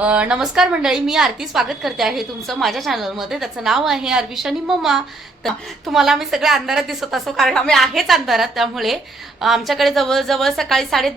नमस्कार मंडळी मी आरती स्वागत करते आहे तुमचं माझ्या चॅनलमध्ये त्याचं नाव आहे आरविश आणि मम्मा. तर तुम्हाला आम्ही सगळ्या अंधारात दिसत असो कारण आम्ही आहेच अंधारात त्यामुळे आमच्याकडे जवळजवळ सकाळी साडे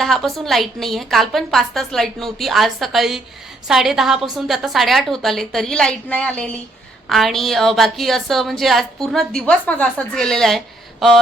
लाइट नाही आहे काल पण पाच तास लाइट नव्हती आज सकाळी साडे ते आता साडेआठ होत आले तरी लाइट नाही आलेली. आणि बाकी असं म्हणजे आज पूर्ण दिवस माझा असाच गेलेला आहे.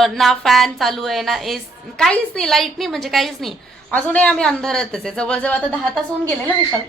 ना फॅन चालू आहे ना एस काहीच नाही लाइट नाही म्हणजे काहीच नाही. अजूनही आम्ही अंधारातच आहे. जवळजवळ आता दहा तास होऊन गेले ना विशाल.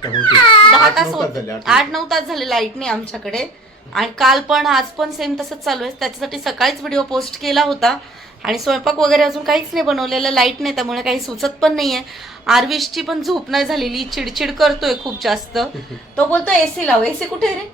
आता बहुतेक दहा आठ तास नऊ होत झाले, आठ आठ नऊ तास झाले लाइट नाही आमच्याकडे. आणि काल पण आज पण सेम तसंच चालू आहे. त्याच्यासाठी सकाळीच व्हिडिओ पोस्ट केला होता. आणि स्वयंपाक वगैरे अजून काहीच नाही बनवलेलं लाइट नाही. त्यामुळे काही सुचत पण नाहीये. आरविशची पण झोप नाही झालेली. चिडचिड करतोय खूप जास्त. तो बोलतो एसी लाव. एसी कुठे आहे रे?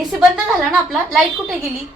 एसी बंद झाला ना आपला? लाइट कुठे गेली?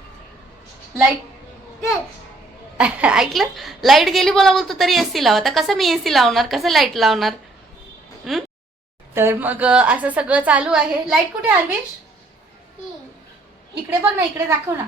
लाइट ऐकलं? लाइट गेली बोला बोलतो तरी एसी लाव. आता कसं मी एसी लावणार? कसं लाइट लावणार? तर मग असं सगळं चालू आहे. लाइट कुठे आहे, आरवेश इकडे बघ ना इकडे दाखव ना.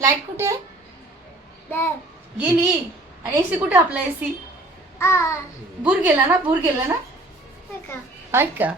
लाइट कुठे? आहे गेली. आणि एसी कुठे आपला एसी भूर गेला ना भूर गेला ना? ऐक का?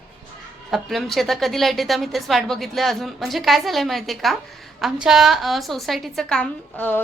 आपल्या आता कधी लाइट येते आम्ही तेच वाट बघितलं अजून. म्हणजे काय झालंय माहितीये का? आमच्या सोसायटीचं काम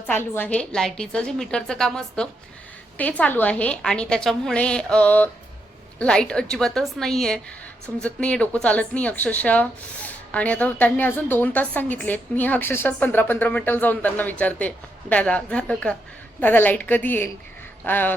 चालू आहे. लाईटीचं जे मीटरचं काम असतं ते चालू आहे. आणि त्याच्यामुळे लाइट अजिबातच नाही आहे समजत नाही आहे डोकं चालत नाही अक्षरशः. आणि आता त्यांनी अजून दोन तास सांगितलेत. मी अक्षरशः पंधरा पंधरा मिनटं जाऊन त्यांना विचारते दादा झालं का? दादा लाइट कधी येईल?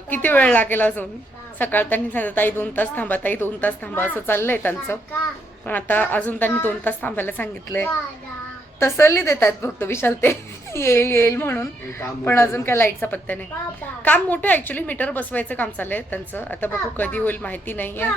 किती वेळ लागेल अजून? सकाळ त्यांनी सांगितलं ताई दोन तास थांबा ताई दोन तास थांबा. असं चाललंय त्यांचं. पण आता अजून त्यांनी दोन तास थांबायला सांगितलंय. तसल्ली देतात फक्त विशाल ते. येईल येईल म्हणून. पण अजून काय लाईटचा पत्ता नाही. काम मोठं ऍक्च्युली मीटर बसवायचं काम चाललंय त्यांचं. आता बघू कधी होईल माहिती नाहीये.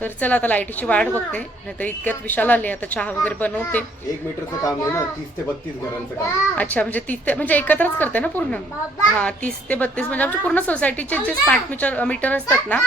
तर चला आता लाईटीची वाट बघते. नाहीतर इतक्यात विशाल आले आता चहा वगैरे बनवते. एक मीटरचं काम आहे ना तीस ते बत्तीस घरांचं काम. अच्छा म्हणजे तीस ते म्हणजे एकत्रच करते ना पूर्ण? हा तीस ते बत्तीस. म्हणजे आमच्या पूर्ण सोसायटीचे जे स्मार्ट मीटर मीटर असतात ना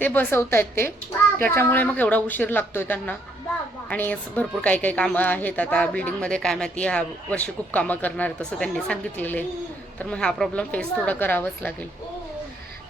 ते बसवतायत ते. त्याच्यामुळे मग एवढा उशीर लागतोय त्यांना. आणि असं भरपूर काही काही कामं आहेत. आता बिल्डिंगमध्ये काय माहिती ह्या वर्षी खूप कामं करणार आहेत असं त्यांनी सांगितलेलं आहे. तर मग हा प्रॉब्लेम फेस थोडा करावाच लागेल.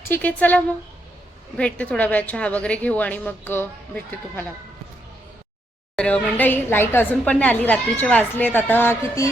ठीक आहे चला मग. भेटते थोडा वेळ चहा वगैरे घेऊ आणि मग भेटते तुम्हाला. तर मंडई लाइट अजून पण नाही आली. रात्रीचे वाजलेत आता किती?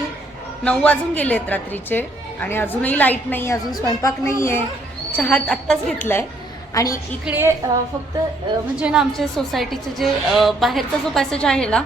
नऊ वाजून गेलेत रात्रीचे. आणि अजूनही लाइट नाही अजून स्वयंपाक नाही आहे चहा आत्ताच घेतला आहे आणि इकडे फक्त म्हणजे ना आमच्या सोसायटीचे जे बाहेरचा जो पॅसेज आहे ना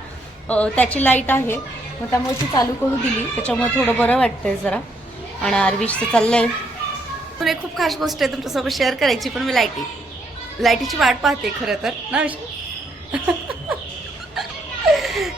त्याची लाइट आहे. मग त्यामुळे ती चालू करू दिली. त्याच्यामुळे थोडं बरं वाटतंय जरा. आणि आरविशचं चाललंय. तुला एक खूप खास गोष्ट आहे तुमच्यासोबत शेअर करायची पण मी लाईटी लाईटीची वाट पाहते खरं तर. ना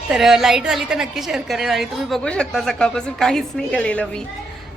तर लाइट झाली तर नक्की शेअर करेल आणि तुम्ही बघू शकता सकाळपासून काहीच नाही केलेलं मी.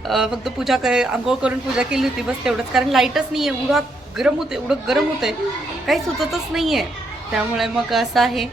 फक्त पूजा करे आंघोळ करून पूजा केली होती बस तेवढंच. कारण लाईटच नाही आहे एवढा गरम होते एवढं गरम होतंय. काही सुचतच नाही आहे त्यामुळे मग असं आहे.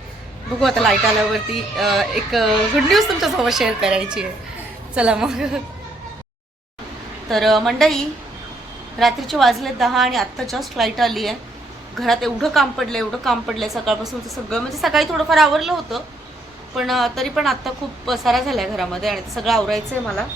बघू आता लाइट आल्यावरती एक गुड न्यूज तुमच्यासोबत शेअर करायची आहे. चला मग. तर मंडई रात्रीचे वाजले दहा आणि आत्ता जस्ट लाइट आली आहे. घरात एवढं काम पडलं एवढं काम पडलं आहे सकाळपासून सगळं म्हणजे सकाळी थोडंफार आवरलं होतं. पण तरी पण आत्ता खूप पसारा झाला आहे घरामध्ये आणि ते सगळं आवरायचं आहे मला.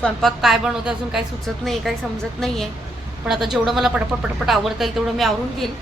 स्वयंपाक काय बनवते अजून काही सुचत नाही काही समजत नाही आहे पण आता जेवढं मला पटपट पटपट आवडता येईल तेवढं मी आवरून घेईल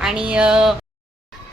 आणि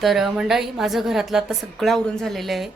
तर मंडळी माझं घरातलं आता सगळं आवरून झालेलं आहे.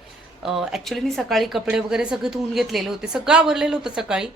ॲक्च्युली मी सकाळी कपडे वगैरे सगळे धुवून घेतलेले होते. सगळं आवरलेलं होतं सकाळी.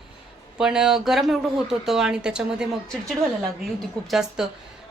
पण गरम एवढं होत होतं आणि त्याच्यामध्ये मग चिडचिड व्हायला लागली होती खूप जास्त.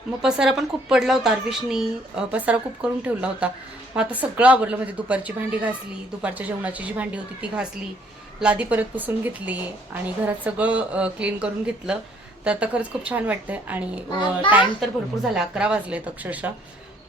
मग पसारा पण खूप पडला होता आरविशनी. पसारा खूप करून ठेवला होता. मग आता सगळं आवरलं. म्हणजे दुपारची भांडी घासली दुपारच्या जेवणाची जी भांडी होती ती घासली लादी परत पुसून घेतली आणि घरात सगळं क्लीन करून घेतलं. तर आता खरंच खूप छान वाटतंय. आणि टाईम तर भरपूर झाला अकरा वाजलेत अक्षरशः.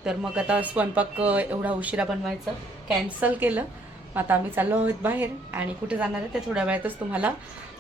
तर मग आता स्वयंपाक एवढा उशिरा बनवायचं. कॅन्सल केलं. आता आम्ही चाललो आहोत बाहेर आणि कुठे जाणार आहे ते थोड्या वेळातच तुम्हाला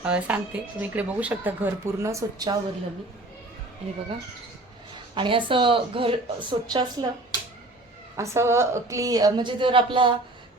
सांगते. तुम्ही इकडे बघू शकता घर पूर्ण स्वच्छ आवरलं मी. हे बघा. आणि असं घर स्वच्छ असलं असं क्ली म्हणजे जर आपला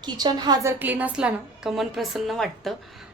किचन हा जर क्लीन असला ना का मन प्रसन्न वाटतं.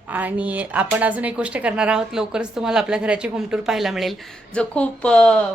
आणि आपण अजून एक गोष्ट करणार आहोत लवकरच तुम्हाला आपल्या घराची होम टूर पाहायला मिळेल. जो खूप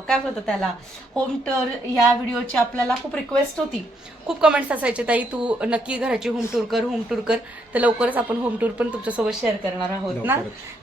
काय बोलतो त्याला होम टूर या व्हिडिओची आपल्याला खूप रिक्वेस्ट होती. खूप कमेंट्स असायचे ताई तू नक्की घराची होम टूर कर होम टूर कर. तर लवकरच आपण होम टूर पण तुमच्यासोबत शेअर करणार आहोत ना?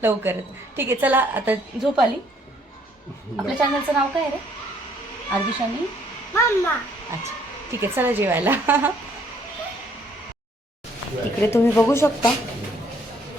लवकरच. ठीक आहे चला आता झोप आली? आपल्या चॅनलचं नाव काय आहे रे आरविशानी अच्छा. ठीक आहे चला जेवायला. इकडे तुम्ही बघू शकता.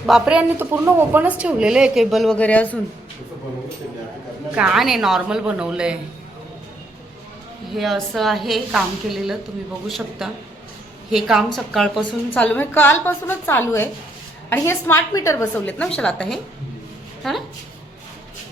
बापरे यांनी तर पूर्ण ओपनच ठेवलेलं आहे केबल वगैरे असून का नाही नॉर्मल बनवलंय. हे असं आहे काम केलेलं तुम्ही बघू शकता. हे काम सकाळपासून चालू आहे कालपासूनच चालू आहे. आणि हे स्मार्ट मीटर बसवलेत ना विशाल आता हे? हा ना?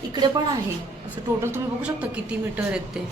इकडे पण आहे. असं टोटल तुम्ही बघू शकता किती मीटर आहेत ते.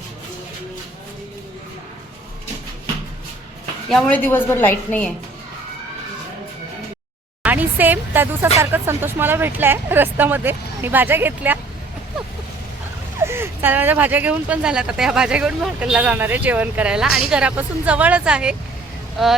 यामुळे दिवसभर लाइट नाही आहे आणि सेम त्या दिवसासारखंच संतोष मला भेटलाय रस्त्यामध्ये. आणि भाज्या घेतल्या. चालेल माझ्या भाज्या घेऊन पण झाल्या आता. ह्या भाज्या घेऊन हॉटेलला जाणार आहे जेवण करायला. आणि घरापासून जवळच आहे.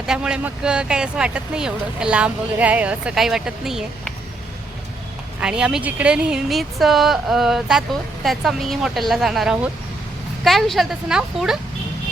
त्यामुळे मग काही असं वाटत नाही एवढं. लांब वगैरे आहे असं काही वाटत नाही आहे आणि आम्ही जिकडे नेहमीच जातो त्याच आम्ही हॉटेलला जाणार आहोत. काय विशाल त्याचं नाव? फूड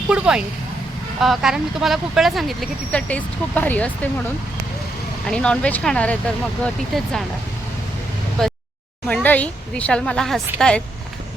फूड पॉईंट कारण मी तुम्हाला खूप वेळा सांगितलं की तिथं टेस्ट खूप भारी असते म्हणून. आणि नॉनव्हेज खाणार आहे तर मग तिथेच जाणार. बस. मंडळी विशाल मला हसतायत.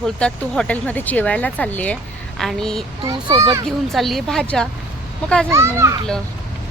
बोलतात तू हॉटेलमध्ये जेवायला चालली आहे आणि तू सोबत घेऊन चालली आहे भाज्या. मग काय झालं? मी म्हटलं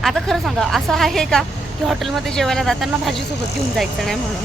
आता खरं सांगा असं आहे का की हॉटेलमध्ये जेवायला जाताना भाजीसोबत घेऊन जायचं नाही म्हणून?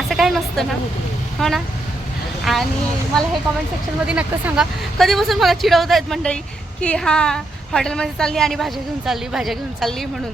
असं काय नसतं ना? हो ना? आणि मला हे कमेंट सेक्शनमध्ये नक्की सांगा. कधीपासून मला चिडवत आहेत मंडळी की हां हॉटेलमध्ये चालली आणि भाज्या घेऊन चालली भाज्या घेऊन चालली म्हणून.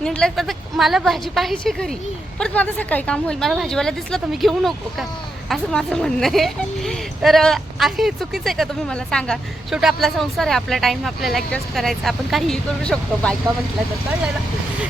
म्हटलं तर मला भाजी पाहिजे घरी. परत माझं सकाळी काम होईल. मला भाजीवाला दिसलं तर मी घेऊ नको का? असं माझं म्हणणं आहे. तर आहे चुकीचं आहे का तुम्ही मला सांगा? शेवटी आपला संसार आहे आपला टाईम आपल्याला ॲडजस्ट करायचा. आपण काहीही करू शकतो बायका म्हटलं तर. कळलं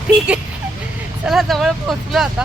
ठीक आहे. चला जवळ पोचलो आता.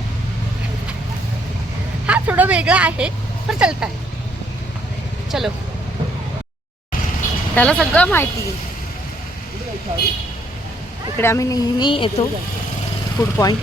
हा थोडं वेगळं आहे पण चलता आहे. चलो. त्याला सगळं माहिती आहे. इकडे आम्ही नेहमी येतो. फूड पॉईंट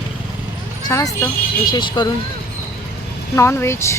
छान असतं विशेष करून नॉन व्हेज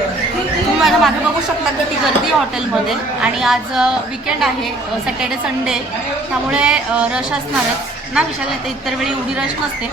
तुम्ही माझ्या मागे बघू शकता की ती गर्दी आहे हॉटेलमध्ये आणि आज विकेंड आहे सॅटर्डे संडे त्यामुळे रश असणारच. ना विशाल नाही तर इतर वेळी एवढी रश नसते.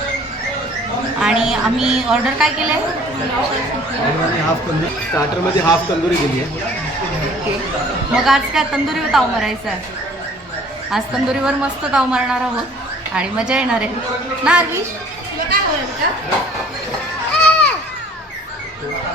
आणि आम्ही ऑर्डर काय केलं आहे स्टार्टरमध्ये हाफ तंदुरी दिली आहे. ओके. मग आज काय तंदुरीवर ताव मारायचा आहे? आज तंदुरीवर मस्त ताव मारणार आहोत. आणि मजा येणार आहे. ना बेटा?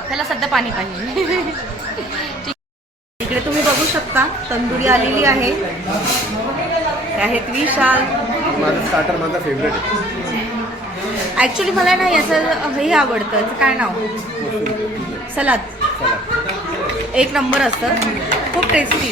त्याला सध्या पाणी पाहिजे. ठीक. इकडे तुम्ही बघू शकता तंदुरी आलेली आहे. आहेत विशाल. माझं स्टार्टर माझा फेवरेट ॲक्च्युली मला ना याचं हे आवडतं. काय नाव? सलाद. एक नंबर असतं. खूप टेस्टी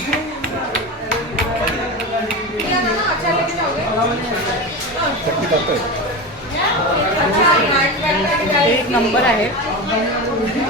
एक नंबर आहे.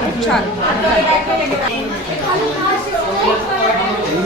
खूप छान. मी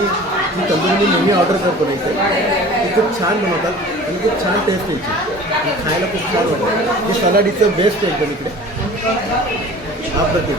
ही तंदुरी नेहमी ऑर्डर करतो ना इथे. ते खूप छान बनवतात आणि खूप छान टेस्ट यायची. खायला खूप छान वाटतं. हे सलाडीचं बेस्ट एकदम इकडे. अप्रतिम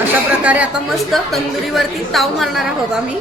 अशा प्रकारे आता मस्त तंदुरीवरती ताव मारणार आहोत आम्ही.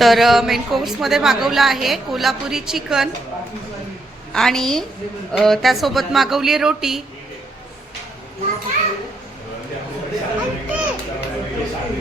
तर मेन कोर्समध्ये मागवलं आहे कोल्हापुरी चिकन आणि त्यासोबत मागवली आहे रोटी.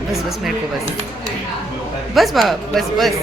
बस बस मेरे को बस. बस बस बस बस.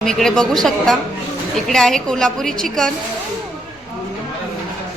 इकडे बघू शकता. इकडे आहे कोल्हापुरी चिकन.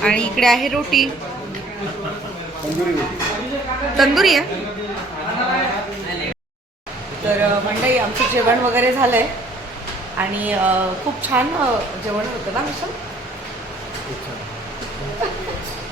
आणि इकडे आहे रोटी. तंदुरी आहे. तर मंडई आमचं जेवण वगैरे झालंय. आणि खूप छान जेवण होतं ना विशाल?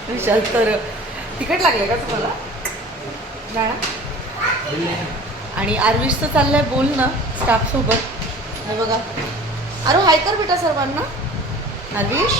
विशाल तर तिकट लागले का तुम्हाला? नाही आणि आरविशचं चाललंय बोलणं स्टाफसोबत हे बघा. अरे हाय कर बेटा सर्वांना. आरविश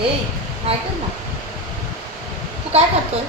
ए हाय कर ना. तू काय खातोय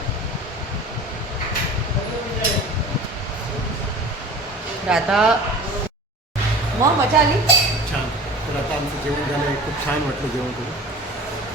आता मग मजा आली? छान. तर आता आमचं जेवण झालं आहे खूप छान वाटलं जेवण करून.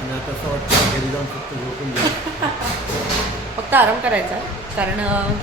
आणि आता असं वाटतं घरी जाऊन फक्त झोपून फक्त आराम करायचा. कारण अं,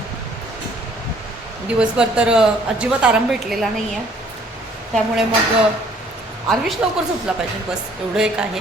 दिवसभर तर अजिबात आराम भेटलेला नाही आहे त्यामुळे मग अं, आरविश लवकर झोपला पाहिजे. बस एवढं एक आहे.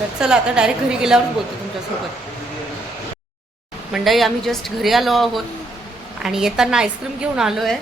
तर चला आता डायरेक्ट घरी गेल्यावर बोलतो तुमच्यासोबत. मंडळी आम्ही जस्ट घरी आलो आहोत आणि येताना आईस्क्रीम घेऊन आलो आहे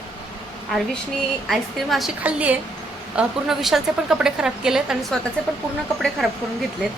आरविशनी आईस्क्रीम अशी खाल्ली आहे. पूर्ण विशालचे पण कपडे खराब केलेत आणि स्वतःचे पण पूर्ण कपडे खराब करून घेतलेत.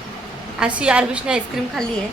अशी आरविशने आईस्क्रीम खाल्ली आहे.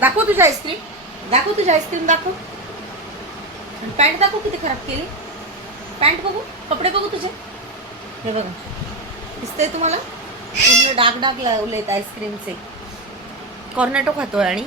दाखव तुझी आईस्क्रीम दाखव तुझी आईस्क्रीम दाखव. आणि पॅन्ट दाखव किती खराब केली. पॅन्ट बघू कपडे बघू तुझे. हे बघा. दिसतंय तुम्हाला? पूर्ण डाग डाग लावलेत आईस्क्रीमचे कॉर्नेटो खातोय आणि.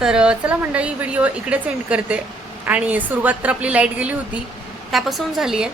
तर चला मंडळी व्हिडिओ इकडेच एंड करते. आणि सुरुवात तर आपली लाइट गेली होती त्यापासून झाली आहे.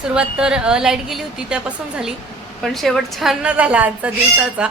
सुरुवात तर लाइट गेली होती त्यापासून झाली. पण शेवट छान न झाला आजचा दिवसाचा.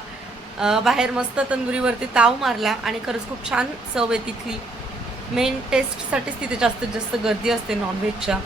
बाहेर मस्त तंदुरीवरती ताव मारला आणि खरंच खूप छान चव आहे तिथली मेन टेस्टसाठीच तिथे जास्तीत जास्त गर्दी असते नॉनव्हेजच्या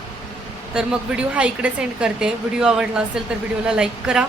तर मग व्हिडिओ हा इकडेच एंड करते. व्हिडिओ आवडला असेल तर व्हिडिओला लाईक करा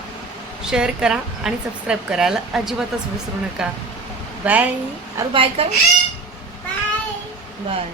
शेअर करा आणि सबस्क्राईब करायला अजिबातच विसरू नका. बाय अरे बाय कर. बाय